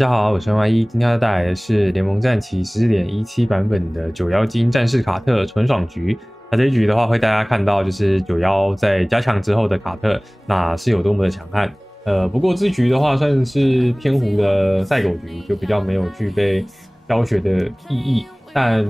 大家好，我是万一，今天要带来的是联盟战旗十四点一七版本的九妖精战士卡特纯爽局。那这一局的话，会大家看到就是九妖在加强之后的卡特，那是有多么的强悍。呃，不过这局的话算是天胡的赛狗局，就比较没有具备教学的意义。但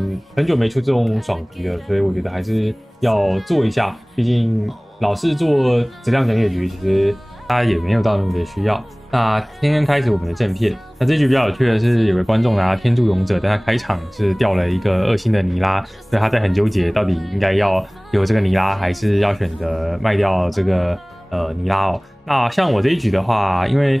很久没出这种爽局了，所以我觉得还是要做一下。毕竟老是做质量讲解局，其实大家也没有到那么的需要。那今天开始我们的正片。那这局比较有趣的是，有个观众拿天柱勇者，但他开场是掉了一个二星的尼拉，所以他在很纠结，到底应该要有这个尼拉，还是要选择卖掉这个呃尼拉哦。那像我这一局的话，因为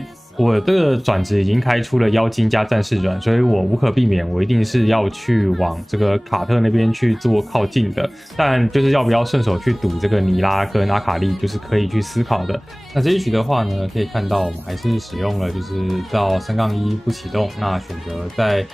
我这个转职已经开出了妖精加战士转，所以我无可避免，我一定是要去往这个卡特那边去做靠近的。但就是要不要顺手去赌这个尼拉跟阿卡丽，就是可以去思考的。那这一局的话呢，可以看到我们还是使用了就是到三杠一不启动，那选择在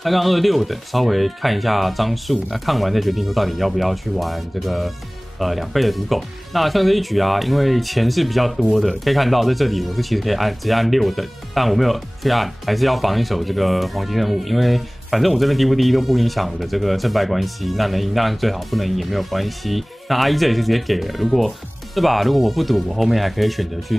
三杠二六等稍微看一下张数，那看完再决定说到底要不要去玩这个。呃，两倍的赌狗。那像这一局啊，因为钱是比较多的，可以看到在这里我是其实可以按直接按六等，但我没有去按，还是要防一手这个黄金任务，因为反正我这边第不第一都不影响我的这个胜败关系。那能赢当然最好，不能赢也没有关系。那阿一这里是直接给了，如果这把如果我不赌，我后面还可以选择去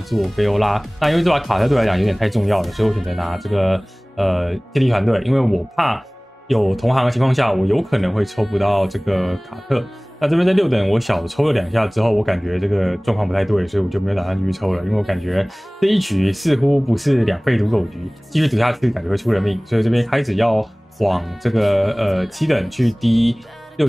做菲欧拉。那因为这把卡特对我来讲有点太重要了，所以我选择拿这个呃接力团队，因为我怕有同行的情况下，我有可能会抽不到这个卡特。那这边在六等，我小抽了两下之后，我感觉这个状况不太对，所以我就没有打算继续抽了，因为我感觉这一局似乎不是两费赌狗局，继续赌下去感觉会出人命，所以这边开始要往这个呃七等去低六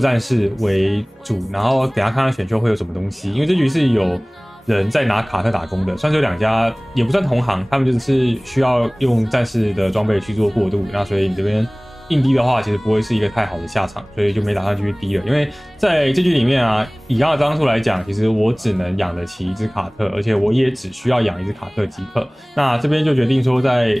战士为主，然后等下看看选秀会有什么东西，因为这局是有人在拿卡特打工的，算是有两家也不算同行，他们就是需要用战士的装备去做过渡，那所以你这边。硬低的话，其实不会是一个太好的下场，所以就没打算继续低了。因为在这局里面啊，以二张数来讲，其实我只能养得起一只卡特，而且我也只需要养一只卡特即可。那这边就决定说，在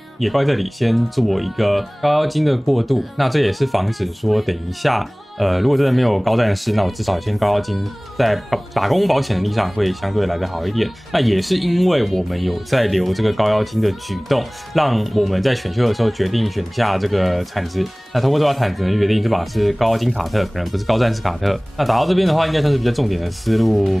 野怪这里先做一个高妖精的过渡，那这也是防止说等一下。呃，如果真的没有高战士，那我至少先高妖精在打工保险能力上会相对来的好一点。那也是因为我们有在留这个高妖精的举动，让我们在选秀的时候决定选下这个铲子。那通过这把铲子，能决定这把是高妖精卡特，可能不是高战士卡特。那打到这边的话，应该算是比较重点的思路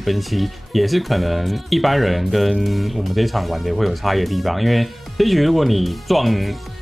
分析，也是可能一般人跟我们这一场玩的会有差异的地方。因为这一局如果你撞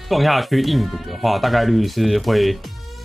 撞下去硬赌的话，大概率是会。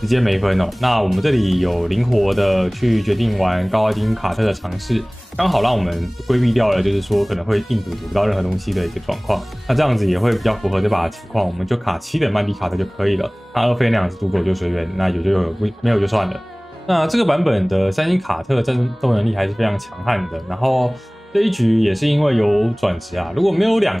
直接没分哦。那我们这里有灵活的去决定玩高阿丁卡特的尝试，刚好让我们规避掉了，就是说可能会硬赌赌不到任何东西的一个状况。那这样子也会比较符合这把的情况，我们就卡七的曼迪卡特就可以了。那二飞那两只赌狗就随缘，那有就有，不没有就算了。那这个版本的三星卡特战斗能力还是非常强悍的。然后这一局也是因为有转职啊，如果没有两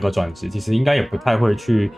个转职，其实应该也不太会去。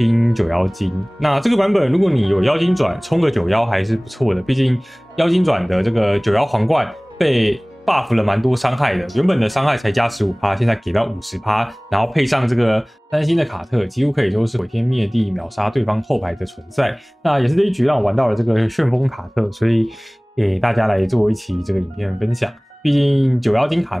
拼九妖精，那这个版本如果你有妖精转冲个九妖还是不错的，毕竟妖精转的这个九妖皇冠被 buff 了蛮多伤害的，原本的伤害才加十五趴，现在给到五十趴，然后配上这个三星的卡特，几乎可以说是毁天灭地秒杀对方后排的存在。那也是这一局让我玩到了这个旋风卡特，所以给大家来做一期这个影片分享。毕竟九妖精卡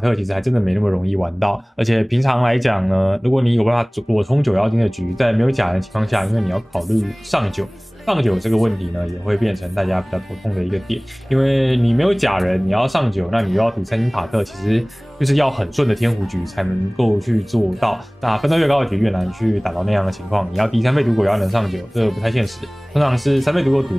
特其实还真的没那么容易玩到，而且平常来讲呢，如果你有办法躲冲九妖精的局，在没有假人的情况下，因为你要考虑上九上九这个问题呢，也会变成大家比较头痛的一个点。因为你没有假人，你要上九，那你又要赌三星卡特，其实就是要很顺的天胡局才能够去做到。那分段越高的局越难去打到那样的情况。你要低三倍赌果要能上九，这个不太现实。通常是三倍赌果赌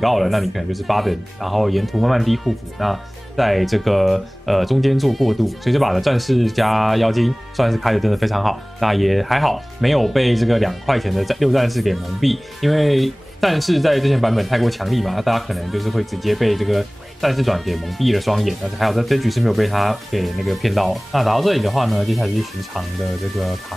到了，那你可能就是八等，然后沿途慢慢低护符。那在这个呃中间做过渡，所以这把的战士加妖精算是开的真的非常好。那也还好，没有被这个两块钱的六战士给蒙蔽，因为战士在之前版本太过强力嘛，那大家可能就是会直接被这个战士转给蒙蔽了双眼。但是还好在这局是没有被他给那个骗到。那打到这里的话呢，接下来就是寻常的这个卡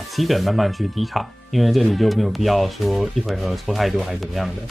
七等慢慢去低卡，因为这里就没有必要说一回合抽太多还是怎么样的。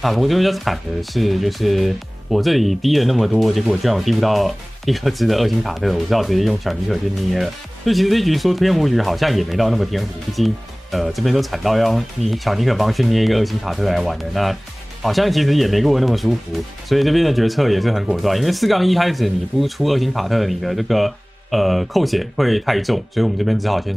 啊，不过这边比较惨的是，就是我这里低了那么多，结果居然我低不到第二只的二星卡特，我知道直接用小尼可去捏了。就其实这一局说天胡局好像也没到那么天胡，毕竟呃这边都惨到要你小尼可帮去捏一个二星卡特来玩的，那好像其实也没过那么舒服，所以这边的决策也是很果断。因为四杠一开始你不出二星卡特，你的这个呃扣血会太重，所以我们这边只好先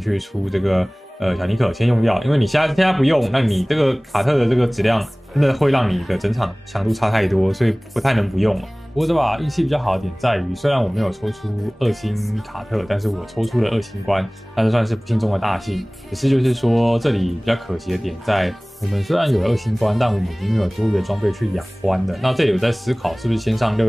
去出这个呃小尼可先用掉。因为你现在现在不用，那你这个卡特的这个质量真的会让你的整场强度差太多，所以不太能不用了。不过这把运气比较好的点在于，虽然我没有抽出二星卡特，但是我抽出了二星关，那这算是不幸中的大幸。可是就是说，这里比较可惜的点在，我们虽然有二星关，但我们已经没有多余的装备去养关了。那这里有在思考，是不是先上六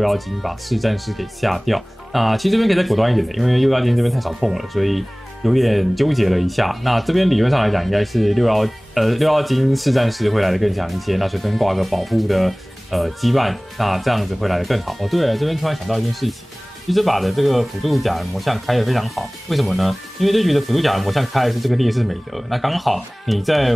妖精把四战士给下掉？那其实这边可以再果断一点的，因为六妖精这边太少碰了，所以有点纠结了一下。那这边理论上来讲，应该是六幺呃六幺金四战士会来的更强一些。那随便挂个保护的。呃，羁绊，那这样子会来的更好哦。对了，这边突然想到一件事情，其实把的这个辅助甲的魔像开的非常好，为什么呢？因为这局的辅助甲的魔像开的是这个烈士美德，那刚好你在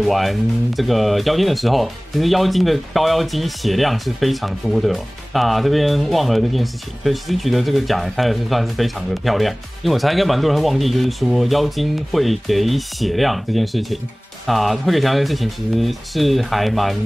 玩这个妖精的时候，其实妖精的高妖精血量是非常多的哦。那这边忘了这件事情，所以其实觉得这个甲开的是算是非常的漂亮，因为我猜应该蛮多人会忘记，就是说妖精会给血量这件事情，啊，会给血量这件事情其实是还蛮。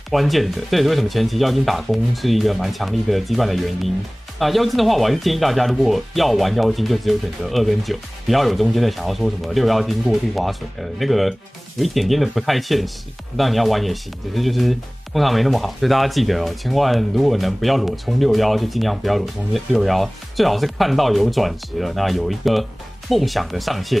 关键的，这也是为什么前期妖精打工是一个蛮强力的羁绊的原因。那妖精的话，我还是建议大家，如果要玩妖精，就只有选择二跟九，不要有中间的想要说什么六妖精过度划水，呃，那个有一点点的不太现实。那你要玩也行，只是就是通常没那么好。所以大家记得哦，千万如果能不要裸冲六妖，就尽量不要裸冲六妖，最好是看到有转职了，那有一个。梦想的上限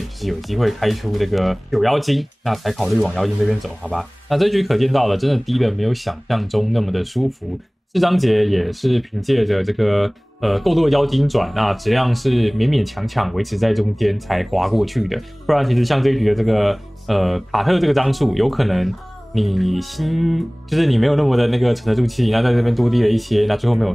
就是有机会开出这个有妖精，那才考虑往妖精这边走，好吧？那这局可见到了，真的低的没有想象中那么的舒服。这章节也是凭借着这个呃够多的妖精转，那质量是勉勉强强维持在中间才滑过去的。不然其实像这一局的这个呃卡特这个张数，有可能你心就是你没有那么的那个沉得住气，那在这边多低了一些，那最后没有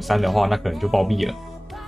三的话，那可能就暴毙了。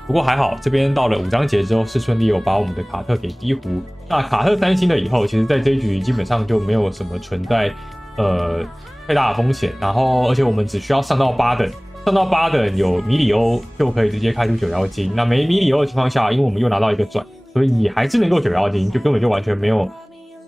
不过还好，这边到了五章节之后是顺利有把我们的卡特给逼糊。那卡特三星了以后，其实在这一局基本上就没有什么存在呃太大的风险。然后而且我们只需要上到八等，上到八等有米里欧就可以直接开出九妖精。那没米里欧的情况下，因为我们又拿到一个转，所以还是能够九妖精，就根本就完全没有。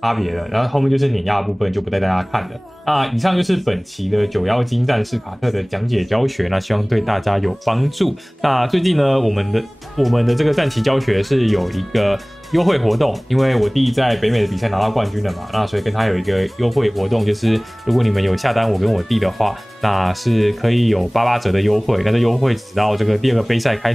差别的，然后后面就是碾压部分就不带大家看了。那以上就是本期的九妖精战士卡特的讲解教学，那希望对大家有帮助。那最近呢，我们的我们的这个战旗教学是有一个。优惠活动，因为我弟在北美的比赛拿到冠军了嘛，那所以跟他有一个优惠活动，就是如果你们有下单我跟我弟的话，那是可以有八八折的优惠。那这优惠直到这个第二个杯赛开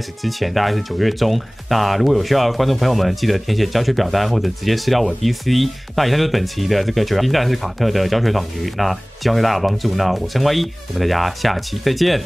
始之前，大概是九月中。那如果有需要的观众朋友们，记得填写教学表单或者直接私聊我 DC。那以上就是本期的这个九妖金战士卡特的教学爽局，那希望对大家有帮助。那我是 Y 一，我们大家下期再见。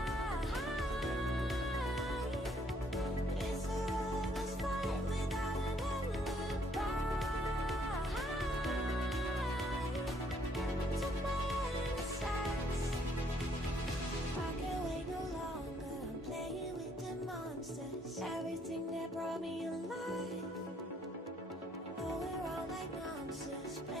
suspect.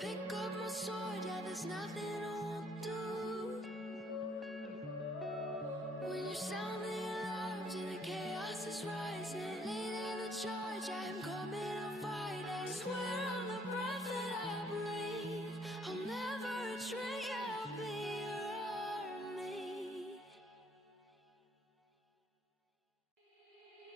Pick up my sword, yeah, there's nothing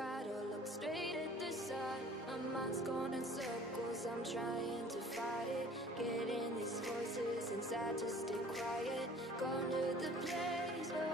right or look straight at the sun. My mind's going in circles, I'm trying to fight it. Getting these voices inside to stay quiet. Gone to the place where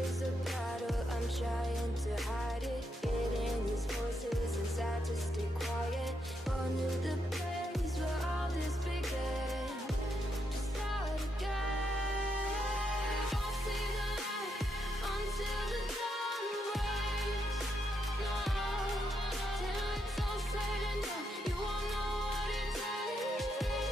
is a battle, I'm trying to hide it. Getting these voices inside to stay quiet. All knew the